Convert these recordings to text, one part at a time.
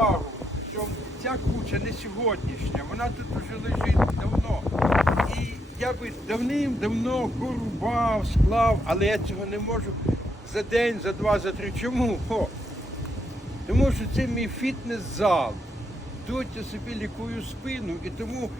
увагу, що ця куча не сьогоднішня, вона тут вже лежить давно. І я би давним-давно порубав, склав, але я цього не можу за день, за два, за три. Чому? О, тому що це мій фітнес-зал. Тут я собі лікую спину і тому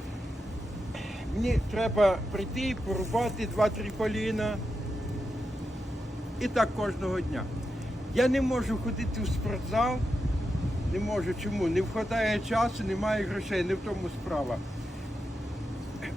мені треба прийти, порубати два-три коліна. І так кожного дня. Я не можу ходити в спортзал. Не можу. Чому? Не вистачає часу, немає грошей, не в тому справа.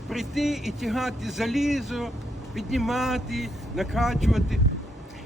Прийти і тягати залізо, піднімати, накачувати.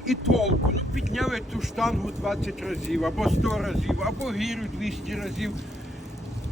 І толку. Ну, підняв я ту штангу 20 разів, або 100 разів, або гірю 200 разів.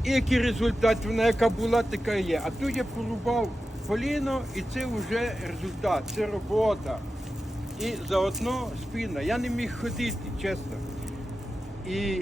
І який результат, вона яка була, така є. А тут я порубав коліно, і це вже результат, це робота. І заодно спина. Я не міг ходити, чесно. І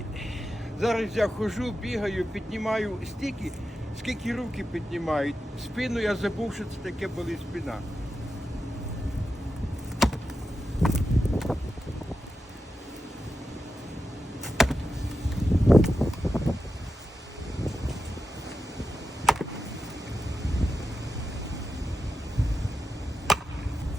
зараз я хожу, бігаю, піднімаю стільки, скільки руки піднімають. Спину я забув, що це таке були спина.